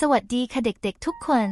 สวัสดีค่ะเด็กๆทุกคน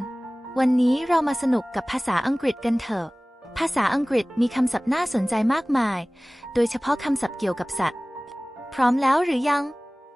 วันนี้เรามาสนุกกับภาษาอังกฤษกันเถอะ ภาษาอังกฤษมีคำศัพท์น่าสนใจมากมาย โดยเฉพาะคำศัพท์เกี่ยวกับสัตว์ พร้อมแล้วหรือยัง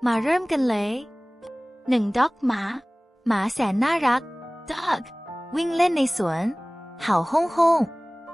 มาเริ่มกันเลย 1. dog หมา หมาแสนน่ารัก dog วิ่งเล่นในสวน เห่าห้องห้อง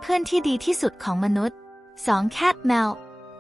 เพื่อนที่ดีที่สุดของมนุษย์ 2. cat แมว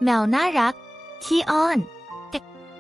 แมวน่ารัก ขี้อ้อน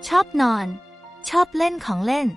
ชอบนอน ชอบเล่นของเล่น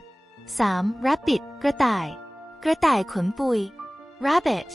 3. rabbit กระต่าย กระต่ายขนปุย rabbit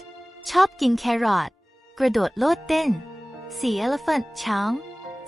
ชอบกินแครอทกระโดดโลดเต้น 4. elephant ช้าง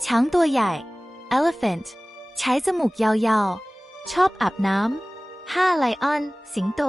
ช้างตัวใหญ่ elephant ใช้จมูกยาวๆ ชอบอาบน้ำ 5. lion สิงโต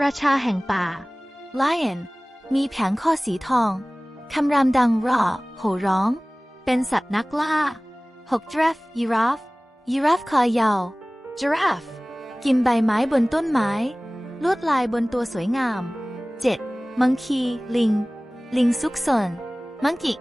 ราชาแห่งป่า lion มีแผงคอสีทอง คำรามดังรอโห่ร้อง เป็นสัตว์นักล่า 6. giraffe giraffe giraffe คอยาว giraffe กินใบไม้บนต้นไม้ ลวดลายบนตัวสวยงาม 7. monkey ลิง ลิงซุกซน monkey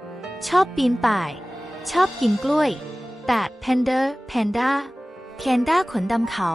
ชอบปีนป่าย ชอบกินกล้วย 8. panda panda panda ขนดำเขา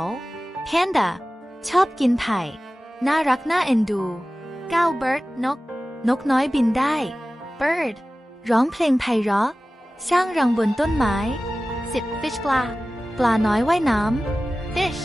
panda ชอบกินไผ่ น่ารักน่าเอ็นดู 9. bird นก นกน้อยบินได้ bird ร้องเพลงไพเราะ สร้างรังบนต้นไม้ 10. fish ปลา ปลาน้อยว่ายน้ำ fish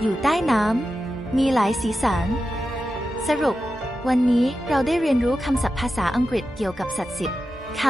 อยู่ใต้น้ำ มีหลายสีสัน สรุป วันนี้เราได้เรียนรู้คำศัพท์ภาษาอังกฤษเกี่ยวกับสัตว์สิบค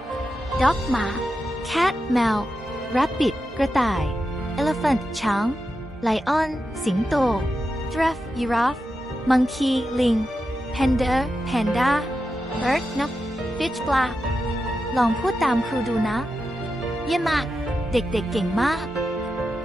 ำ dog หมา cat แมว rabbit กระต่าย elephant ช้าง lion สิงโต giraffe giraffe monkey ลิง panda panda bird นก fish ปลาลองพูดตามครูดูนะ เยี่ยมมาก เด็กๆเก่งมาก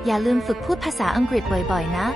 อย่าลืมฝึกพูดภาษาอังกฤษบ่อยๆนะ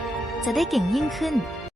จะได้เก่งยิ่งขึ้น